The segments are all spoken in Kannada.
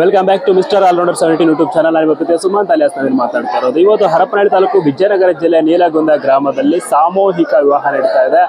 Welcome back to mister allrounder seventeen YouTube channel ನಾನು ಬರ್ತೀವಿ ಸುಮಂತ್ ಅಲಿಯಾಸ್ ನಾವೇನು ಮಾತಾಡ್ತಾ ಇರೋದು. ಇವತ್ತು ಹರಪನಹಳ್ಳಿ ತಾಲೂಕು ವಿಜಯನಗರ ಜಿಲ್ಲೆ ನೀಲಗುಂದ ಗ್ರಾಮದಲ್ಲಿ ಸಾಮೂಹಿಕ ವಿವಾಹ ನಡೀತಾ ಇದೆ.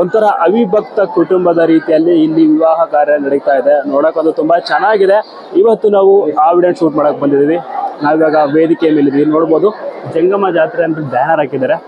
ಒಂಥರ ಅವಿಭಕ್ತ ಕುಟುಂಬದ ರೀತಿಯಲ್ಲಿ ಇಲ್ಲಿ ವಿವಾಹ ಕಾರ್ಯ ನಡೀತಾ ಇದೆ. ನೋಡೋಕ್ಕೊಂದು ತುಂಬ ಚೆನ್ನಾಗಿದೆ. ಇವತ್ತು ನಾವು ಆ ವಿಡಿಯೋ ಶೂಟ್ ಮಾಡಕ್ಕೆ ಬಂದಿದ್ದೀವಿ. ನಾವಿವಾಗ ವೇದಿಕೆ ಮೇಲಿದ್ದೀವಿ ನೋಡ್ಬೋದು, ಜಂಗಮ ಜಾತ್ರೆ ಅಂತ ಬ್ಯಾನರ್ ಹಾಕಿದ್ದಾರೆ.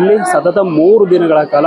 ಇಲ್ಲಿ ಸತತ ಮೂರು ದಿನಗಳ ಕಾಲ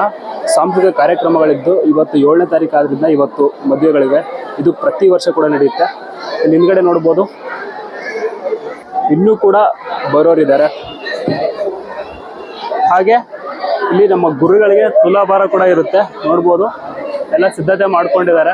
ಸಾಂಸ್ಕೃತಿಕ ಕಾರ್ಯಕ್ರಮಗಳಿದ್ದು ಇವತ್ತು ಏಳನೇ ತಾರೀಕು ಆದ್ರಿಂದ ಇವತ್ತು ಮದುವೆಗಳಿವೆ. ಇದು ಪ್ರತಿ ವರ್ಷ ಕೂಡ ನಡೆಯುತ್ತೆ. ಹಿಂದ್ಗಡೆ ನೋಡ್ಬೋದು. ಇನ್ನೂ ಕೂಡ ಬರೋರಿದ್ದಾರೆ. ಹಾಗೆ ಇಲ್ಲಿ ನಮ್ಮ ಗುರುಗಳಿಗೆ ತುಲಾಭಾರ ಕೂಡ ಇರುತ್ತೆ. ನೋಡ್ಬೋದು. ಎಲ್ಲ ಸಿದ್ಧತೆ ಮಾಡ್ಕೊಂಡಿದ್ದಾರೆ.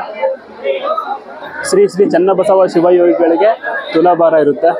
ಶ್ರೀ ಶ್ರೀ ಚನ್ನಬಸವ ಶಿವಯೋಗಿಗಳಿಗೆ ತುಲಾಭಾರ ಇರುತ್ತೆ.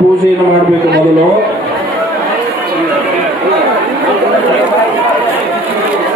ಪೂಜೆಯನ್ನು ಮಾಡಬೇಕು ಮೊದಲು.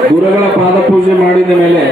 ಗುರುಗಳ ಪಾದ ಪೂಜೆ ಮಾಡಿದ ಮೇಲೆ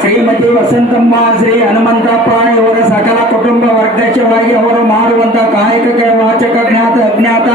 ಶ್ರೀಮತಿ ವಸಂತಮ್ಮ, ಶ್ರೀ ಹನುಮಂತಪ್ಪ ಇವರ ಸಕಲ ಕುಟುಂಬ ವರ್ಗಕ್ಷವಾಗಿ ಅವರು ಮಾಡುವಂತ ಕಾಯಕ ವಾಚಕ ಜ್ಞಾತ ಅಜ್ಞಾತ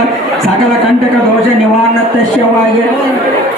ಸಕಲ ಕಂಟಕ ದೋಷ ನಿವಾರಣತ್ಯವಾಗಿ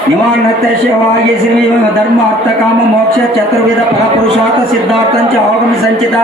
ನಿವಾರಣತ್ಯವಾಗಿ ಶ್ರೀ ಧರ್ಮ ಅರ್ಥ ಕಾಮ ಮೋಕ್ಷ ಚತುರ್ವಿಧ ಪರಪುರುಷಾರ್ಥ ಸಿದ್ಧಾರ್ಥಂಚ ಅವಗಮ ಸಂಚಿತ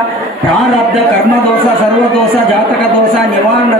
ಪ್ರಾರಬ್ಧ ಕರ್ಮ ದೋಷ ಸರ್ವದೋಷ ಜಾತಕ ದೋಷ ನಿವಾರಣತಶಂ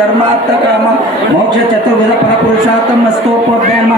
ధర్మార్థ కామ మోక్ష చతుర్విధ పరపురుషార్థం నస్తోపోద్యమ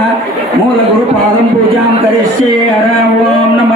మూల గురు పాదం పూజాం కరిష్యే హర ఓం నమ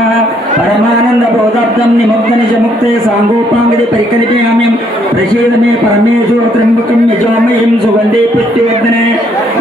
పరమానంద బోధార్థం నిమగ్న నిజ ముక్తే సాంగోపాంగది పరికల్పయామ్యం ప్రసీద మే పరమేశ్వర త్రంబకం నిజామయం సుగంధే పుష్టివర్ధనే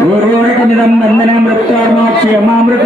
గురోరకమిదం వందనం రక్తార్మాక్షమామృత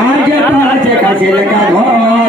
ಆಜ ಪಾಜ ಕಸಿಲಕ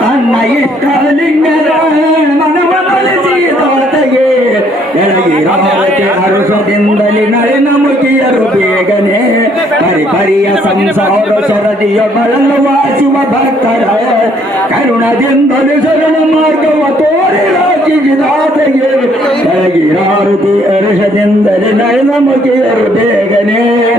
ತನ್ನ ಇಷ್ಟಲಿಂಗದ ಮನ ಮನಲಿಸಿದೊಳಗೆ ಎಳಗಿರಾರತೆ ಹರುಷದಿಂದಲಿ ನಳಿನ ಮುಗಿಯರು ಬೇಗನೆ ಪರಿ ಪರಿಯ ಸಂಸಾರ ಸರದಿಯ ಬಳಲು ವಾಸುವ ಭಕ್ತರ ಕರುಣದಿಂದಲೂ ಶರಣ ಮಾರ್ಗವ ತೋರಿ ರಾಜಿಸಿದಾತೆಗೆ ಎಳಗಿರಾರತಿ ಹರುಷದಿಂದಲಿ ನಳಿನ ಮುಗಿಯರು ಬೇಗನೆ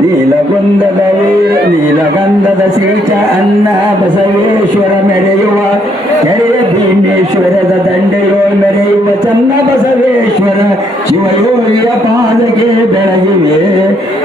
ನೀಲಗುಂದದ ವೀರ ನೀಲಗಂಧದ ಶ್ರೀಚ ಅನ್ನ ಬಸವೇಶ್ವರ ಮೆರೆಯುವ ಕೆರೆಯ ಭೀಮೇಶ್ವರದ ದಂಡೆಯೋ ಮೆರೆಯುವ ಚನ್ನ ಬಸವೇಶ್ವರ ಶಿವಯೋಗಿಯ ಪಾದಕ್ಕೆ ಬೆಳಗಿವೆ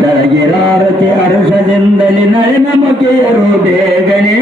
ಬೆಳಗಿರಾರತಿ ಹರ್ಷದಿಂದಲಿ ನಯನ ಮುಖಿಯರು ಬೇಗನೆ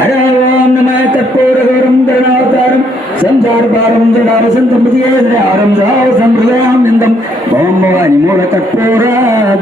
ಹರ ಓಂ ನಮ ಕರ್ಪೂರ ಗೌರಂ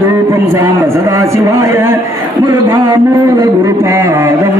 ൂപം സാംബ സദാശിവായ മൃതാമൂല ഗുരുപാദം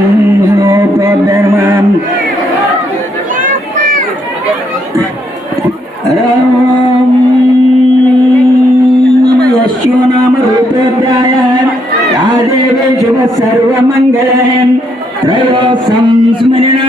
യശ്വനാമ രൂപേഭ്യായ രാജേവേ ശുഭ സർവമംഗളൻ ത്രയോ സംസ്മരണ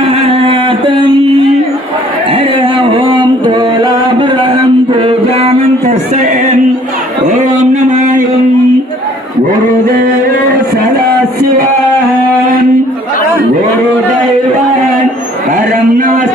धन्यवाद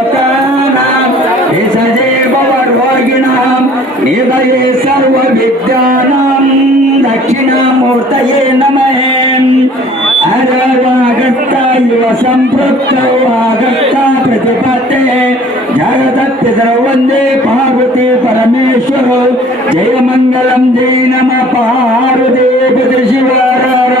శ్వరో జయమంగళం జయ నమ పార్వదేవ శివారే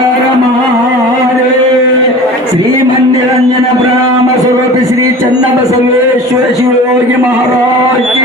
శ్రీమందిరంజన బ్రాహ్మ స్వరూపి శ్రీ చందమ సర్వేశ్వర శివోగి మహారాజ్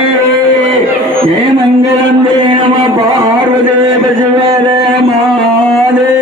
జయమంగళం జయ నమ పార్వదేవ శివరే మాదే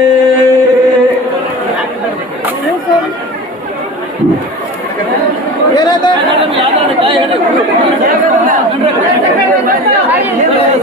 ఏరాదా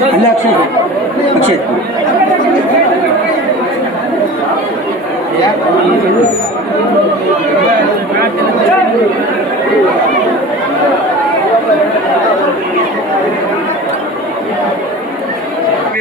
ಅಲ್ಲ, ಅಕ್ಷಯ್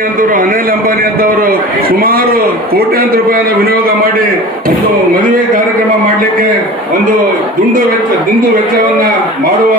ಅಂತವರು ಅನಿಲ್ ಅಂಬಾನಿ ಅಂತವರು ಸುಮಾರು ಕೋಟ್ಯಾಂತರ ರೂಪಾಯಿನ ವಿನಿಯೋಗ ಮಾಡಿ ಒಂದು ಮದುವೆ ಕಾರ್ಯಕ್ರಮ ಮಾಡಲಿಕ್ಕೆ ಒಂದು ದುಂಡು ವೆಚ್ಚ ದುಂಡು ವೆಚ್ಚವನ್ನ ಮಾಡುವ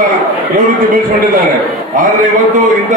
ಪ್ರವೃತ್ತಿ ಬೆಳೆಸಿಕೊಂಡಿದ್ದಾರೆ. ಆದ್ರೆ ಇವತ್ತು ಇಂಥ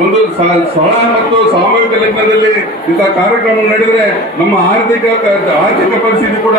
ಒಂದು ಸ- ಸ್ಥಳ ಮತ್ತು ಸಾಮೂಹಿಕ ಲಗ್ನದಲ್ಲಿ ಇಂಥ ಕಾರ್ಯಕ್ರಮ ನಡೆದರೆ ನಮ್ಮ ಆರ್ಥಿಕ ಆರ್ಥಿಕ ಪರಿಸ್ಥಿತಿ ಕೂಡ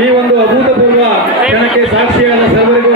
ಈ ಒಂದು ಅಭೂತಪೂರ್ವ ಕ್ಷಣಕ್ಕೆ ಸಾಕ್ಷಿಯಾದ ಸರ್ವರಿಗೂ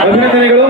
ಅಭಿನಂದನೆಗಳು.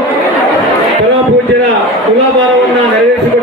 ಪರಮ ಪೂಜ್ಯರ ತುಲಾಭಾರವನ್ನ ನೆರವೇರಿಸಿಕೊಟ್ಟಂತ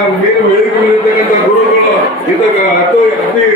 ನಮ್ಮ ಹೇಳಿಕೊಂಡಿರ್ತಕ್ಕಂಥ ಗುರುಗಳು ಇದಕ್ಕೆ ಅತಿ ಅತಿ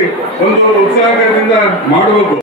ಒಂದು ಉತ್ಸಾಹದಿಂದ ಮಾಡಬೇಕು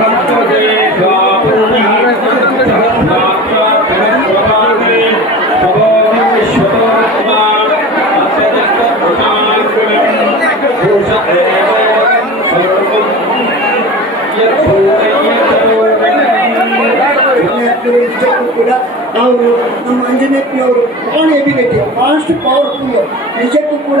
ಭಾಳಷ್ಟು ಪವರ್ಫುಲ್ ನಿಜಕ್ಕೂ ಕೂಡ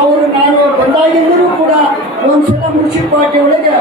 ಅವರು ನಾನು ಬಂದಾಗಿಂದಲೂ ಕೂಡ ಒಂದ್ಸಲ ಮುನ್ಸಿಪಾಲ್ಟಿ ಒಳಗೆ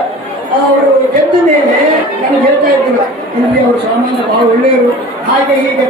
ಅವರು ಗೆದ್ದ ಮೇಲೆ ನನಗೆ ಹೇಳ್ತಾ ಇದ್ದಿಲ್ಲ ಇಲ್ಲಿ ಅವರು ಸಾಮಾನ್ಯ ಭಾಳ ಒಳ್ಳೆಯವರು. ಹಾಗೆ ಹೀಗೆ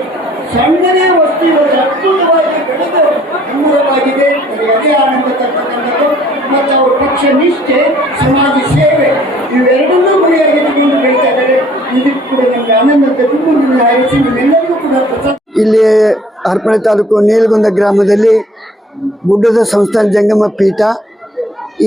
ಸಣ್ಣನೇ ವಸ್ತು ಇವರು ಅದ್ಭುತವಾಗಿ ಬೆಳೆದು ಹಮ್ಮರವಾಗಿದೆ ನನಗೆ ಅದೇ ಆನಂದ ತರ್ತಕ್ಕಂಥದ್ದು ಮತ್ತು ಅವ್ರ ಪಕ್ಷ ನಿಷ್ಠೆ, ಸಮಾಜ ಸೇವೆ, ಇವೆರಡನ್ನೂ ಗುರಿಯಾಗಿ ಬೆಳೀತಾ ಇದ್ದಾರೆ. ಇದಕ್ಕೆ ಕೂಡ ನಮಗೆ ಆನಂದ ತುಂಬ ಹಾರೈಸಿ ನಿಮ್ಮೆಲ್ಲರಿಗೂ ಕೂಡ ಪ್ರಸಾದ ಇಲ್ಲಿ ಹರಪನಹಳ್ಳಿ ತಾಲೂಕು ನೀಲಗುಂದ ಗ್ರಾಮದಲ್ಲಿ ಗುಡ್ಡದ ಸಂಸ್ಥಾನ ಜಂಗಮ ಪೀಠ.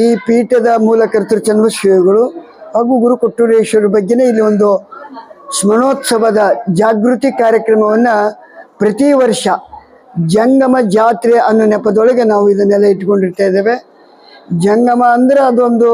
ಈ ಪೀಠದ ಮೂಲ ಕರ್ತೃ ಚನ್ನಬಸವೇಗಳು ಹಾಗೂ ಗುರು ಕೊಟ್ಟೂರೇಶ್ವರ ಬಗ್ಗೆನೇ ಇಲ್ಲಿ ಒಂದು ಸ್ಮರಣೋತ್ಸವದ ಜಾಗೃತಿ ಕಾರ್ಯಕ್ರಮವನ್ನು ಪ್ರತಿ ವರ್ಷ ಜಂಗಮ ಜಾತ್ರೆ ಅನ್ನೋ ನೆಪದೊಳಗೆ ನಾವು ಇದನ್ನೆಲ್ಲ ಇಟ್ಕೊಂಡಿರ್ತಾ ಇದ್ದೇವೆ. ಜಂಗಮ ಅಂದರೆ ಅದೊಂದು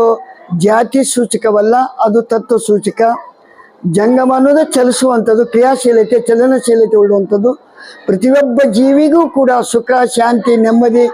ಜಾತಿ ಸೂಚಕವಲ್ಲ, ಅದು ತತ್ವ ಸೂಚಕ. ಜಂಗಮ ಅನ್ನೋದು ಚಲಿಸುವಂಥದ್ದು, ಕ್ರಿಯಾಶೀಲತೆ, ಚಲನಶೀಲತೆ ಉಳ್ಳುವಂಥದ್ದು. ಪ್ರತಿಯೊಬ್ಬ ಜೀವಿಗೂ ಕೂಡ ಸುಖ, ಶಾಂತಿ, ನೆಮ್ಮದಿ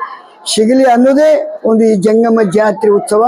ಸಿಗಲಿ ಅನ್ನೋದೇ ಒಂದು ಈ ಜಂಗಮ ಜಾತ್ರೆ ಉತ್ಸವ.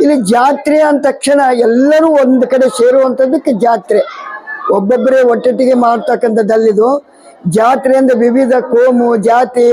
ಇಲ್ಲಿ ಜಾತ್ರೆ ಅಂದ ತಕ್ಷಣ ಎಲ್ಲರೂ ಒಂದು ಕಡೆ ಸೇರುವಂಥದ್ದಕ್ಕೆ ಜಾತ್ರೆ. ಒಬ್ಬೊಬ್ಬರೇ ಒಟ್ಟೊಟ್ಟಿಗೆ ಮಾಡ್ತಕ್ಕಂಥದ್ದಲ್ಲಿದು. ಜಾತ್ರೆಯಿಂದ ವಿವಿಧ ಕೋಮು, ಜಾತಿ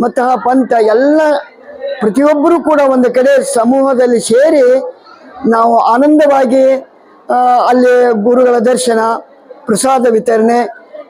ಮತ್ತು ಪಂಥ, ಎಲ್ಲ ಪ್ರತಿಯೊಬ್ಬರೂ ಕೂಡ ಒಂದು ಕಡೆ ಸಮೂಹದಲ್ಲಿ ಸೇರಿ ನಾವು ಆನಂದವಾಗಿ ಅಲ್ಲಿ ಗುರುಗಳ ದರ್ಶನ, ಪ್ರಸಾದ ವಿತರಣೆ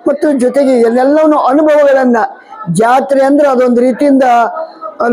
ಮತ್ತು ಜೊತೆಗೆ ಎಲ್ಲೆಲ್ಲವನ್ನು ಅನುಭವಗಳನ್ನು, ಜಾತ್ರೆ ಅಂದರೆ ಅದೊಂದು ರೀತಿಯಿಂದ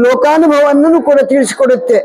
ಲೋಕಾನುಭವವನ್ನು ಕೂಡ ತಿಳಿಸಿಕೊಡುತ್ತೆ.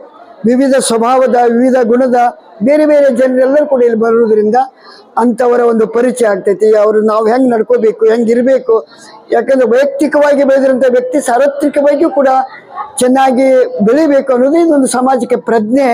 ವಿವಿಧ ಸ್ವಭಾವದ, ವಿವಿಧ ಗುಣದ ಬೇರೆ ಬೇರೆ ಜನರೆಲ್ಲರೂ ಕೂಡ ಇಲ್ಲಿ ಬರುವುದರಿಂದ ಅಂಥವರ ಒಂದು ಪರಿಚಯ ಆಗ್ತೈತಿ. ಅವರು ನಾವು ಹೆಂಗೆ ನಡ್ಕೋಬೇಕು, ಹೆಂಗೆ ಇರಬೇಕು, ಯಾಕಂದ್ರೆ ವೈಯಕ್ತಿಕವಾಗಿ ಬೆಳೆದಿರೋಂಥ ವ್ಯಕ್ತಿ ಸಾರ್ವತ್ರಿಕವಾಗಿಯೂ ಕೂಡ ಚೆನ್ನಾಗಿ ಬೆಳಿಬೇಕು ಅನ್ನೋದು ಇದೊಂದು ಸಮಾಜಕ್ಕೆ ಪ್ರಜ್ಞೆ.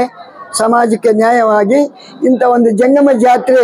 ಸಮಾಜಕ್ಕೆ ನ್ಯಾಯವಾಗಿ ಇಂಥ ಒಂದು ಜಂಗಮ ಜಾತ್ರೆ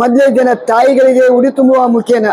ಮೊದಲೇ ದಿನ ತಾಯಿಗಳಿಗೆ ಉಡಿ ತುಂಬುವ ಮುಖೇನ.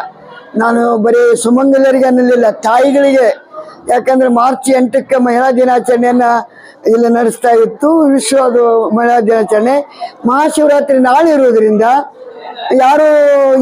ನಾನು ಬರೀ ಸುಮಂಗಲರಿಗೆ ಅನ್ನಲಿಲ್ಲ, ತಾಯಿಗಳಿಗೆ. ಯಾಕಂದ್ರೆ ಮಾರ್ಚ್ ಎಂಟಕ್ಕೆ ಮಹಿಳಾ ದಿನಾಚರಣೆಯನ್ನು ಇಲ್ಲಿ ನಡೆಸ್ತಾ ಇತ್ತು. ವಿಶ್ವ ಅದು ಮಹಿಳಾ ದಿನಾಚರಣೆ. ಮಹಾಶಿವರಾತ್ರಿ ನಾಳೆ ಇರುವುದರಿಂದ ಯಾರು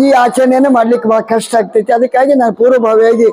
ಈ ಆಚರಣೆಯನ್ನು ಮಾಡ್ಲಿಕ್ಕೆ ಬಹಳ ಕಷ್ಟ ಆಗ್ತೈತಿ. ಅದಕ್ಕಾಗಿ ನಾನು ಪೂರ್ವಭಾವಿಯಾಗಿ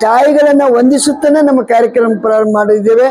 ತಾಯಿಗಳನ್ನು ವಂದಿಸುತ್ತಾನೆ ನಮ್ಮ ಕಾರ್ಯಕ್ರಮ ಪ್ರಾರಂಭ ಮಾಡಿದ್ದೇವೆ.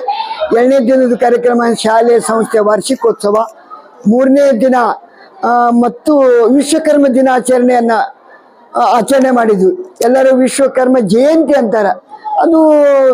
ಎರಡನೇ ದಿನದ ಕಾರ್ಯಕ್ರಮ ಶಾಲೆ, ಸಂಸ್ಥೆ, ವಾರ್ಷಿಕೋತ್ಸವ. ಮೂರನೇ ದಿನ ಮತ್ತು ವಿಶ್ವಕರ್ಮ ದಿನಾಚರಣೆಯನ್ನು ಆಚರಣೆ ಮಾಡಿದ್ವಿ. ಎಲ್ಲರೂ ವಿಶ್ವಕರ್ಮ ಜಯಂತಿ ಅಂತಾರೆ. ಅದು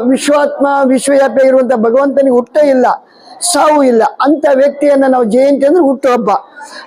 ವಿಶ್ವಾತ್ಮ, ವಿಶ್ವವ್ಯಾಪಿ ಇರುವಂಥ ಭಗವಂತನಿಗೆ ಹುಟ್ಟ ಇಲ್ಲ. ಸಾವು ಇಲ್ಲ. ಅಂಥ ವ್ಯಕ್ತಿಯನ್ನು ನಾವು ಜಯಂತಿ ಅಂದ್ರೆ ಹುಟ್ಟುಹಬ್ಬ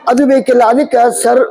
ಅದು ಬೇಕಿಲ್ಲ. ಅದಕ್ಕೆ ಸರ್,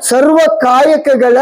ಸರ್ವ ಕಾಯಕಗಳ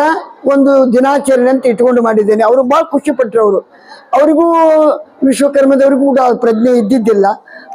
ಒಂದು ದಿನಾಚರಣೆ ಅಂತ ಇಟ್ಕೊಂಡು ಮಾಡಿದ್ದೇನೆ. ಅವರು ಭಾಳ ಖುಷಿ ಪಟ್ಟರು ಅವರು. ಅವರಿಗೂ ವಿಶ್ವಕರ್ಮದವ್ರಿಗೂ ಕೂಡ ಪ್ರಜ್ಞೆ ಇದ್ದಿದ್ದಿಲ್ಲ.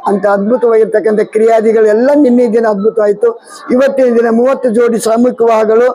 ಅಂತ ಅದ್ಭುತವಾಗಿರ್ತಕ್ಕಂಥ ಕ್ರಿಯಾದಿಗಳೆಲ್ಲ ನಿನ್ನೆ ದಿನ ಅದ್ಭುತವಾಯಿತು. ಇವತ್ತಿನ ದಿನ ಮೂವತ್ತು ಜೋಡಿ ಸಾಮೂಹಿಕ ವಿವಾಹಗಳು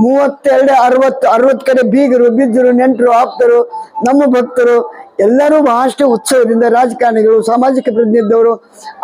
ಮೂವತ್ತೆರಡು ಅರವತ್ತು ಅರವತ್ತು ಕಡೆ ಬೀಗರು ಬಿದ್ದರು ನೆಂಟರು, ಆಪ್ತರು, ನಮ್ಮ ಭಕ್ತರು ಎಲ್ಲರೂ ಬಹಳಷ್ಟು ಉತ್ಸವದಿಂದ ರಾಜಕಾರಣಿಗಳು, ಸಾಮಾಜಿಕ ಪ್ರತಿನಿಧಿಯವರು,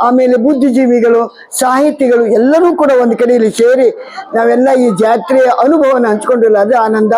ಆಮೇಲೆ ಬುದ್ಧಿಜೀವಿಗಳು, ಸಾಹಿತಿಗಳು ಎಲ್ಲರೂ ಕೂಡ ಒಂದು ಕಡೆಯಲ್ಲಿ ಸೇರಿ ನಾವೆಲ್ಲ ಈ ಜಾತ್ರೆಯ ಅನುಭವನ ಹಂಚ್ಕೊಂಡಿಲ್ಲ. ಅದೇ ಆನಂದ.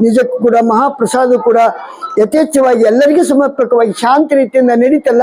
ನಿಜಕ್ಕೂ ಕೂಡ ಮಹಾಪ್ರಸಾದ ಕೂಡ ಯಥೇಚ್ಛವಾಗಿ ಎಲ್ಲರಿಗೂ ಸಮರ್ಪಕವಾಗಿ ಶಾಂತಿ ರೀತಿಯಿಂದ ನಡೀತಲ್ಲ.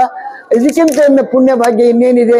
ಇದಕ್ಕಿಂತ ಪುಣ್ಯ ಭಾಗ್ಯ ಇನ್ನೇನಿದೆ?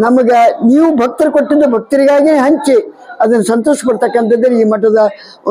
ನಮಗೆ ನೀವು ಭಕ್ತರು ಕೊಟ್ಟಿದ್ದು ಭಕ್ತರಿಗಾಗಿ ಹಂಚಿ ಅದನ್ನು ಸಂತೋಷ ಕೊಡ್ತಕ್ಕಂಥದ್ದೇ ಈ ಮಠದ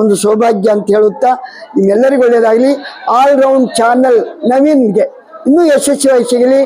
ಒಂದು ಸೌಭಾಗ್ಯ ಅಂತ ಹೇಳುತ್ತಾ ನಿಮ್ಮೆಲ್ಲರಿಗೂ ಒಳ್ಳೆಯದಾಗಲಿ. ಆಲ್ರೌಂಡ್ ಚಾನಲ್ ನವೀನ್ಗೆ ಇನ್ನೂ ಯಶಸ್ವಿಯಾಗಿ ಸಿಗಲಿ.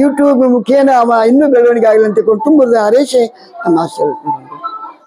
ಯೂಟ್ಯೂಬ್ ಮುಖೇನ ಅವ ಇನ್ನೂ ಬೆಳವಣಿಗೆ ಆಗಲಿ ಅಂತ ಕೊಂಡು ತುಂಬ ಹಾರೈಸಿ ನಮ್ಮ ಆಶೀರ್ವಾದ